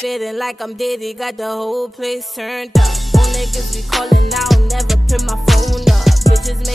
Feeling like I'm Diddy, got the whole place turned up. All niggas be calling out, never pick my phone up. Bitches making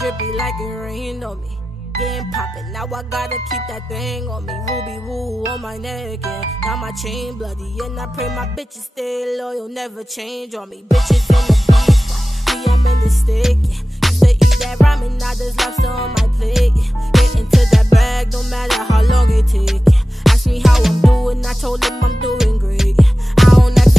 drippy, like it rained on me getting poppin'. Now I gotta keep that thing on me. Ruby woo on my neck, yeah. Now my chain bloody, and I pray my bitches stay loyal, never change on me. Bitches in the beef, me I'm in the stick, yeah. Used to eat that ramen, now there's lobster on my plate, yeah. Get into that bag, no matter how long it take, yeah. Ask me how I'm doing, I told them I'm doing great, yeah. I don't ask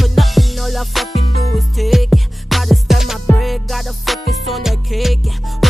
for nothing, all I fucking do is take, yeah. Gotta stack my bread, gotta focus on that cake, yeah.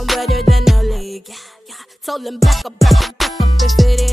I'm wetter than a lake, yeah, yeah. Told them back up, back up, back up if it ain't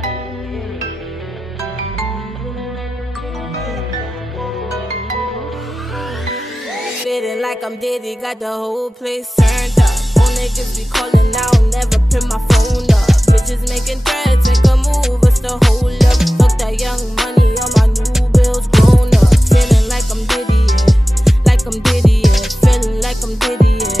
like I'm Diddy, got the whole place turned up. All niggas be calling out, never pick my phone up. Bitches making threats, make a move, it's the hold up. Fuck that young money, all my new bills grown up. Feeling like I'm Diddy, yeah. Like I'm Diddy, yeah. Feeling like I'm Diddy, yeah.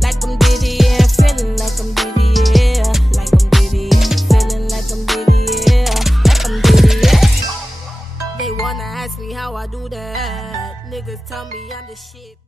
Like I'm Diddy, yeah. Feeling like I'm Diddy, yeah. Like I'm Diddy, yeah. Feeling like I'm Diddy, yeah. Like I'm Diddy, yeah. They wanna ask me how I do that. Niggas tell me I'm the shit.